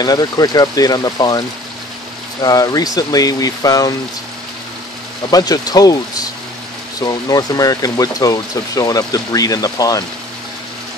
Another quick update on the pond. Uh, recently we found a bunch of toads. So North American wood toads have shown up to breed in the pond.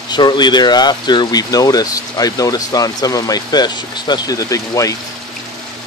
Shortly thereafter we've noticed, I've noticed on some of my fish, especially the big white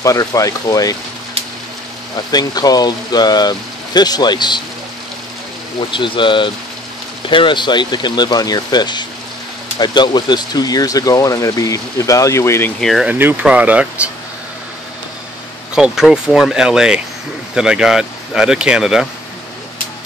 butterfly koi, a thing called uh, fish lice, which is a parasite that can live on your fish. I dealt with this two years ago and I'm going to be evaluating here a new product called Proform LA that I got out of Canada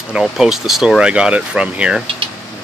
and I'll post the store I got it from here.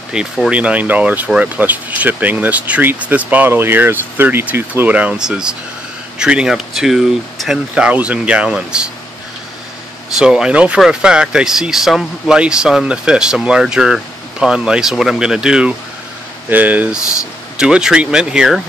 Paid $49 for it plus shipping. This treats, this bottle here is 32 fluid ounces, treating up to 10,000 gallons. So I know for a fact I see some lice on the fish, some larger pond lice, and what I'm going to do is do a treatment here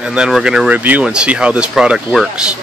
and then we're going to review and see how this product works.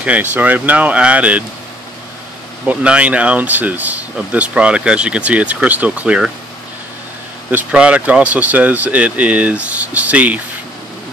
Okay, so I've now added about 9 ounces of this product. As you can see, it's crystal clear. This product also says it is safe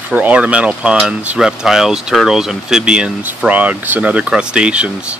for ornamental ponds, reptiles, turtles, amphibians, frogs, and other crustaceans.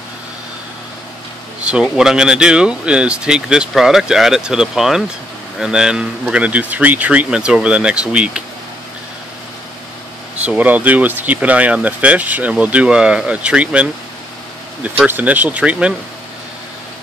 So what I'm going to do is take this product, add it to the pond, and then we're going to do three treatments over the next week. So what I'll do is keep an eye on the fish, and we'll do a, a treatment, the first initial treatment,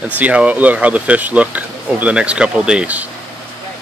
and see how how the fish look over the next couple days.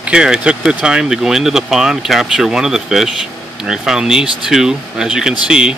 Okay, I took the time to go into the pond, capture one of the fish, and I found these two. As you can see,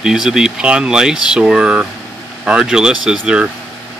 these are the pond lice, or Argulus as they're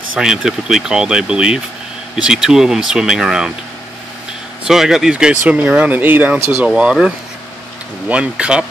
scientifically called, I believe. You see two of them swimming around. So I got these guys swimming around in 8 ounces of water, one cup,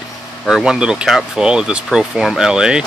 or one little cap full of this Proform LA.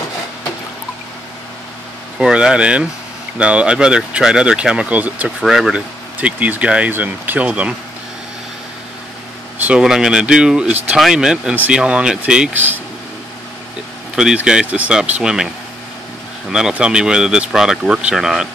Pour that in. Now, I've other tried other chemicals. It took forever to take these guys and kill them. So what I'm going to do is time it and see how long it takes for these guys to stop swimming and that'll tell me whether this product works or not.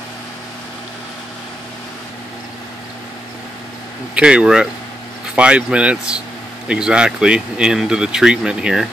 Okay, we're at five minutes exactly into the treatment here.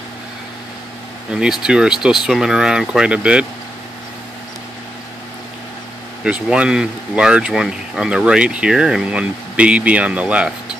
And these two are still swimming around quite a bit. There's one large one on the right here and one baby on the left.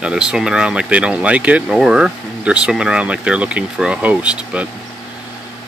Now they're swimming around like they don't like it, or they're swimming around like they're looking for a host, but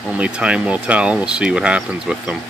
only time will tell. We'll see what happens with them.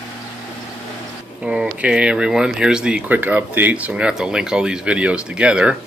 Okay, everyone, here's the quick update. So I'm going to have to link all these videos together.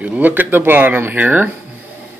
You look at the bottom here.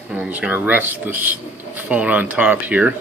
I'm just going to rest this phone on top here.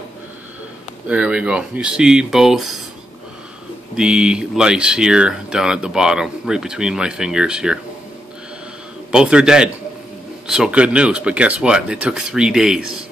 There we go. You see both the lice here down at the bottom, right between my fingers here. Both are dead. So good news, but guess what? It took three days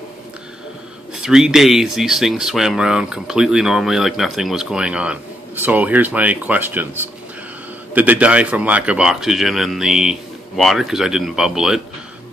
three days these things swam around completely normally like nothing was going on. So here's my questions. Did they die from lack of oxygen in the water because I didn't bubble it?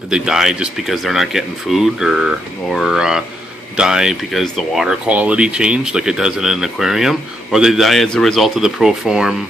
Did they die just because they're not getting food or or uh, die because the water quality changed like it does in an aquarium? Or they die as a result of the Proform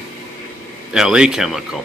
LA chemical?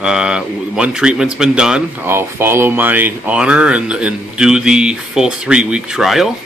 Uh, one treatment's been done. I'll follow my honor and, and do the full three week trial.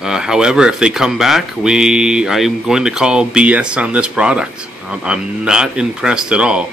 Uh, however, if they come back, we I'm going to call BS on this product. I'm, I'm not impressed at all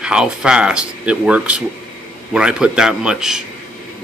how fast it works when I put that much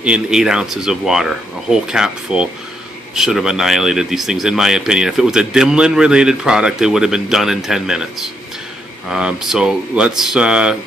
in eight ounces of water. A whole cap full should have annihilated these things, in my opinion. If it was a Dimlin related product, it would have been done in 10 minutes. Um, so let's uh,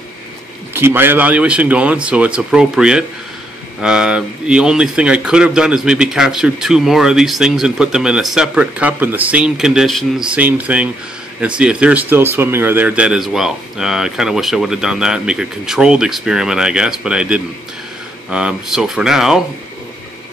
keep my evaluation going so it's appropriate. Uh, the only thing I could have done is maybe captured two more of these things and put them in a separate cup in the same conditions, same thing, and see if they're still swimming or they're dead as well. Uh, I kind of wish I would have done that make a controlled experiment, I guess, but I didn't. Um, so for now,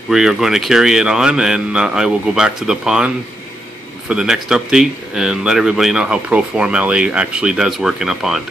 we are going to carry it on, and uh, I will go back to the pond for the next update and let everybody know how Proform LA actually does work in a pond.